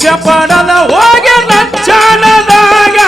ದೀಕ್ಷೆ ಪಡದ ಹೋಗಿ ನಚ್ಚಾನದಾಗ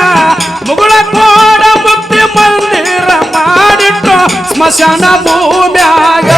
ಮುಗುಳ ಕೋಡ ಮುಕ್ತಿ ಮಂದಿರ ಮಾಡಿಟ್ಟು ಸ್ಮಶಾನ ಭೂಮ್ಯಾಗ.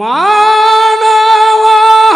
ಮಾನವ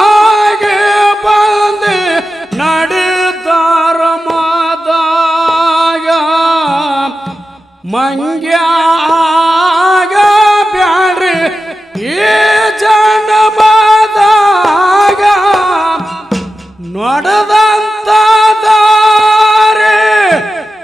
ಹಾಗೆ ಬಂದು ನಡೀತಾರ ಮಾದಾಗ ಮಂಗ್ಯಾಗ ನೋಡದಂತ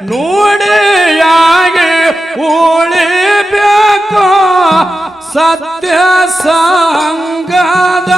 ನೋಡಿಯಾಗಿ ಉಳಿಬೇಕು ಸತ್ಯ ಸಂಗದಾಗ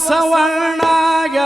ಬಸವಣ್ಣಗ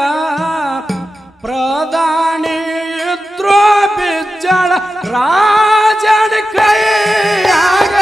ಪ್ರಧಾನಿ ಇದ್ರು ಬಿಜ್ಜಳ ರಾಜನ ಕೈಯಾಗ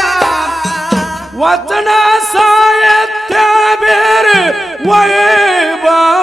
ವಚನ ಸಾಯತ್ಯ ಬೇರೆ ವೈಭವದಿಂದ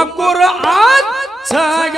ತುಮಕೂರು ಆಗ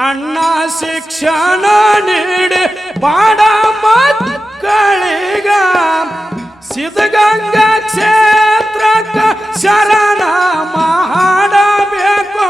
ಅಣ್ಣ ಶಿಕ್ಷಣ ನೀಡಿ ಬಾಡ ಮಕ್ಕಳಿಗ. ಸಿದ್ಧಗಂಗಾ ಕ್ಷೇತ್ರಕ್ಕ ಶರಣ ಮಾಡಬೇಕು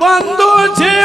ಬಂದು ಜೀವನದ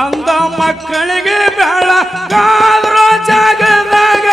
ಅಂದ ಮಕ್ಕಳಿಗೆ ಬೇಡ. ಕಾದ್ರೋ ಜಾಗದಾಗ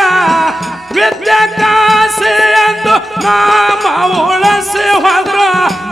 ವಿದ್ಯೆ ಕಾಸಿ ಎಂದು ನಾಮ ಉಳಸಿ ಹೋದ್ರ.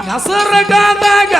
ಹೆಸರು ಗದಾಗ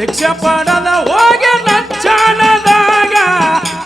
ದೀಕ್ಷೆ ಪಡದ ಹೋಗಿ ನಚ್ಚಾನದಾಗ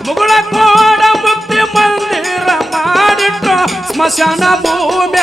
ಮುಗುಳ ಕೋಡ ಮುಕ್ತಿ ಮಂದಿರ ಮಾಡಿಟ್ಟು ಸ್ಮಶಾನ ಭೂಮ್ಯಾಗ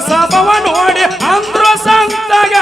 ಸಭವ ನೋಡಿ ಅಂದ್ರು ಸಂತಗ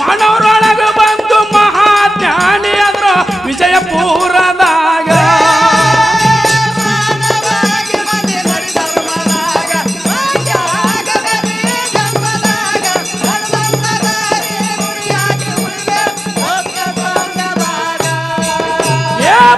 ಮನವರೊಳಗ ಬಂದು ಮಹಾಜ್ಞಾನಿ ಅಂದ್ರು ವಿಜಯಪುರದಾಗ.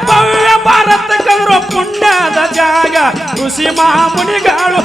ಭವ್ಯ ಭಾರತಕ್ಕಂದ್ರು ಪುಣ್ಯದ ಜಾಗ. ಋಷಿ ಮಹಾಮುನಿಗಳು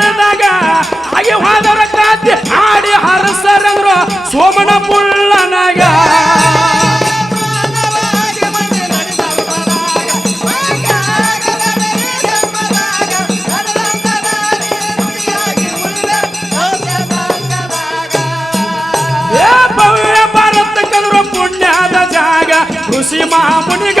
ಋಷಿ ಮಹಾಮುನಿಗ